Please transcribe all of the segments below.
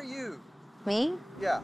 are you? Me? Yeah.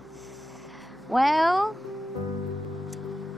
Well,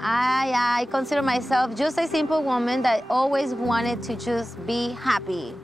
I, I consider myself just a simple woman that always wanted to just be happy.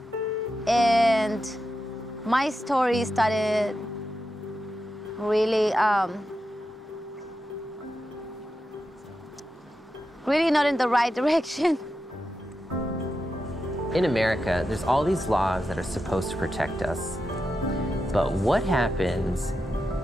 And my story started really, um, really not in the right direction. In America, there's all these laws that are supposed to protect us. But what happens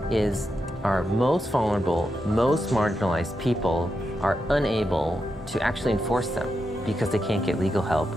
is our most vulnerable, most marginalized people are unable to actually enforce them because they can't get legal help.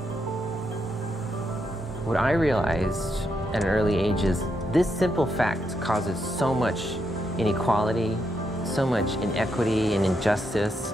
What I realized at an early age is this simple fact causes so much inequality, so much inequity and injustice.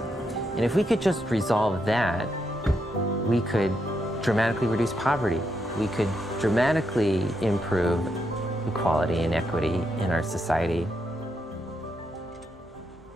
And if we could just resolve that, we could dramatically reduce poverty. We could dramatically improve equality and equity in our society.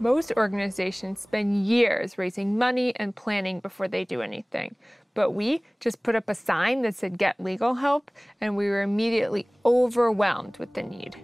Most organizations spend years raising money and planning before they do anything. But we just put up a sign that said get legal help, and we were immediately overwhelmed with the need.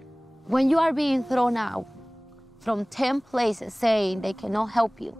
When you are being thrown out from 10 places saying they cannot help you,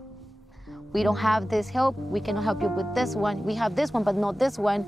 we don't have this help, we cannot help you with this one, we have this one, but not this one,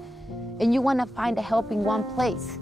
and you want to find a help in one place,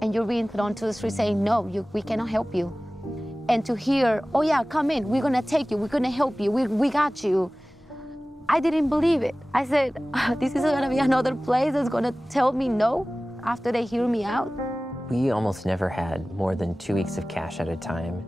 and you're being thrown to the street saying, no, you, we cannot help you. And to hear, oh yeah, come in, we're gonna take you, we're gonna help you, we, we got you. I didn't believe it. I said, this is gonna be another place that's gonna tell me no after they hear me out. We almost never had more than two weeks of cash at a time.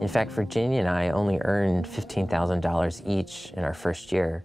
In fact, Virginia and I only earned $15,000 each in our first year.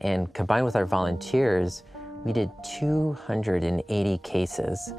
And combined with our volunteers, we did 280 cases.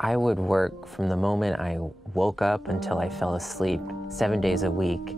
I would work from the moment I woke up until I fell asleep, seven days a week,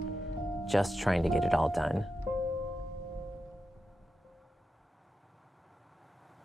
just trying to get it all done.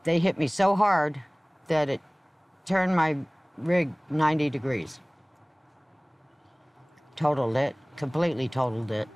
They hit me so hard that it turned my rig 90 degrees. Totaled it, completely totaled it.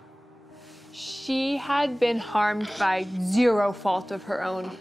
She had been harmed by zero fault of her own.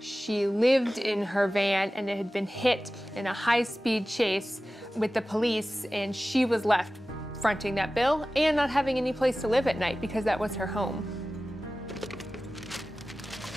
She lived in her van and it had been hit in a high-speed chase with the police and she was left fronting that bill and not having any place to live at night because that was her home.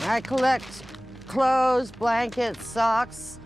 I collect clothes, blankets, socks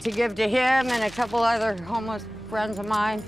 to give to him and a couple other homeless friends of mine.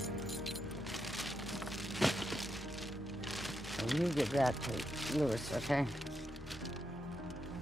You give that to Lewis, okay?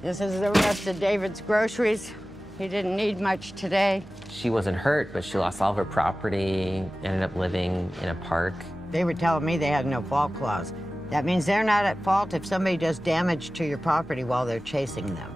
This is the rest of David's groceries. He didn't need much today. She wasn't hurt, but she lost all of her property, ended up living in a park. They were telling me they had no fault clause. That means they're not at fault if somebody does damage to your property while they're chasing them.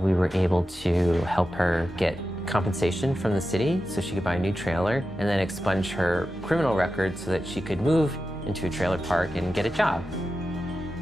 We were able to help her get compensation from the city so she could buy a new trailer and then expunge her criminal record so that she could move into a trailer park and get a job.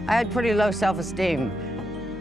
I had pretty low self-esteem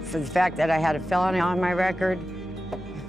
for the fact that I had a felony on my record.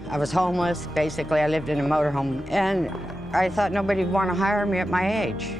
I was homeless. Basically, I lived in a motorhome. And I thought nobody would want to hire me at my age.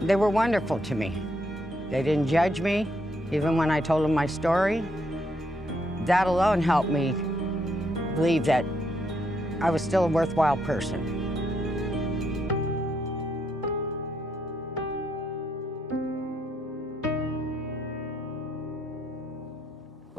They were wonderful to me. They didn't judge me, even when I told them my story. That alone helped me believe that I was still a worthwhile person.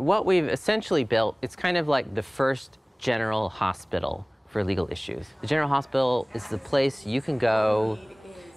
What we've essentially built, it's kind of like the first general hospital for legal issues. The general hospital is the place you can go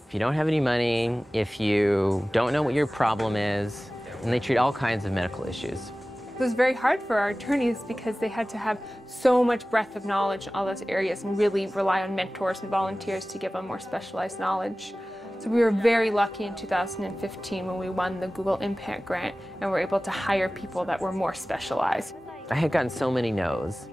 if you don't have any money, if you don't know what your problem is, and they treat all kinds of medical issues. It was very hard for our attorneys because they had to have so much breadth of knowledge in all those areas and really rely on mentors and volunteers to give them more specialized knowledge. So we were very lucky in 2015 when we won the Google Impact Grant and were able to hire people that were more specialized. I had gotten so many no's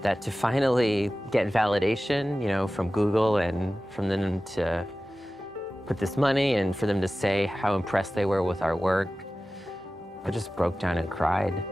that to finally get validation, you know, from Google and from them to put this money and for them to say how impressed they were with our work, I just broke down and cried.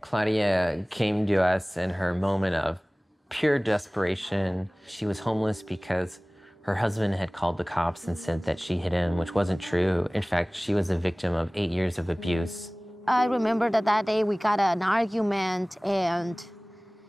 Claudia came to us in her moment of pure desperation. She was homeless because her husband had called the cops and said that she hit him, which wasn't true. In fact, she was a victim of eight years of abuse. I remember that that day we got an argument and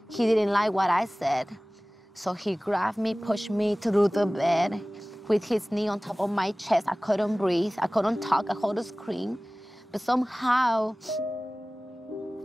he didn't like what I said. So he grabbed me, pushed me through the bed with his knee on top of my chest. I couldn't breathe, I couldn't talk, I couldn't scream. But somehow,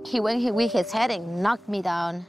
he went with his head and knocked me down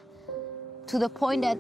to the point that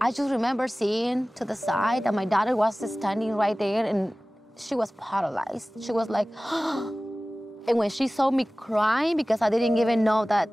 I just remember seeing to the side that my daughter was standing right there and she was paralyzed. She was like, and when she saw me crying, because I didn't even know that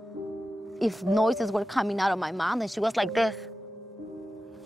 if noises were coming out of my mouth, and she was like this.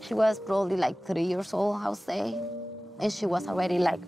She was probably like three years old, I would say. And she was already like,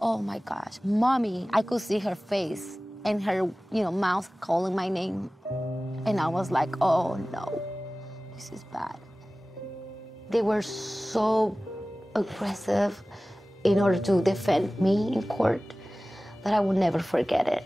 oh my gosh, mommy. I could see her face and her, you know, mouth calling my name. And I was like, oh no, this is bad. They were so aggressive in order to defend me in court that I will never forget it.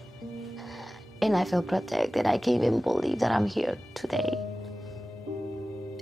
And I feel protected. I can't even believe that I'm here today.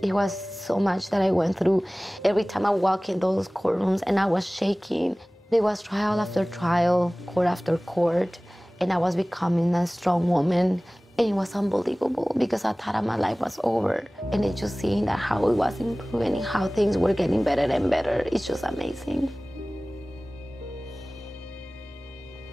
It was so much that I went through. Every time I walk in those courtrooms and I was shaking, there was trial after trial, court after court, and I was becoming a strong woman. And it was unbelievable because I thought my life was over. And it's just seeing that how it was improving, and how things were getting better and better. It's just amazing.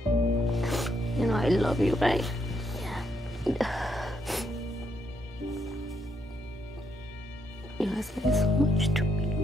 You know, I love you, right? Yeah. You guys mean so much to me.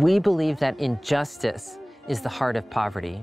We believe that injustice is the heart of poverty.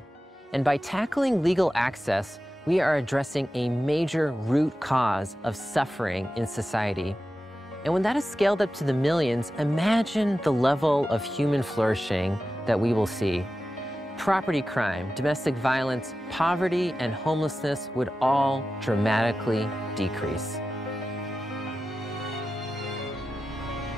And by tackling legal access, we are addressing a major root cause of suffering in society. And when that is scaled up to the millions, imagine the level of human flourishing that we will see. Property crime, domestic violence, poverty, and homelessness would all dramatically decrease.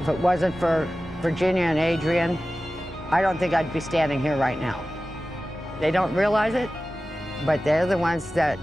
If it wasn't for Virginia and Adrian, I don't think I'd be standing here right now. They don't realize it, but they're the ones that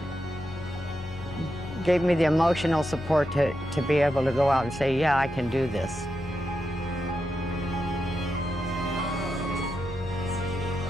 gave me the emotional support to, to be able to go out and say, yeah, I can do this.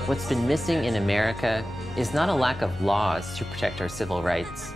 What's been missing in America is not a lack of laws to protect our civil rights.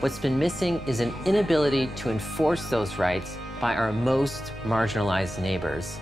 What's been missing is an inability to enforce those rights by our most marginalized neighbors.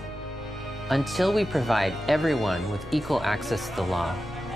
Until we provide everyone with equal access to the law,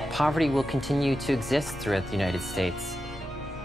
poverty will continue to exist throughout the United States.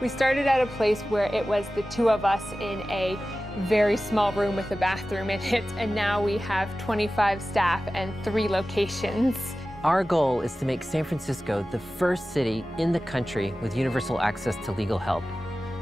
We started at a place where it was the two of us in a very small room with a bathroom in it, and now we have 25 staff and three locations. Our goal is to make San Francisco the first city in the country with universal access to legal help.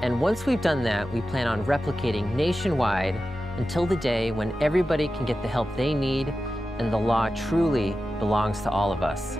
And once we've done that, we plan on replicating nationwide until the day when everybody can get the help they need and the law truly belongs to all of us.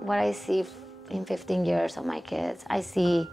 What I see in 15 years of my kids, I see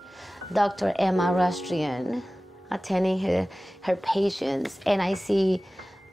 Dr. Emma Rustrian attending her, her patients, and I see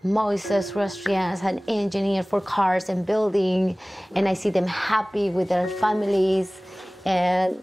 Moises Rustrian as an engineer for cars and building, and I see them happy with their families and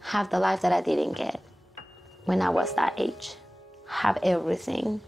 have the life that I didn't get when I was that age. Have everything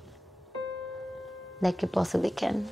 that you possibly can.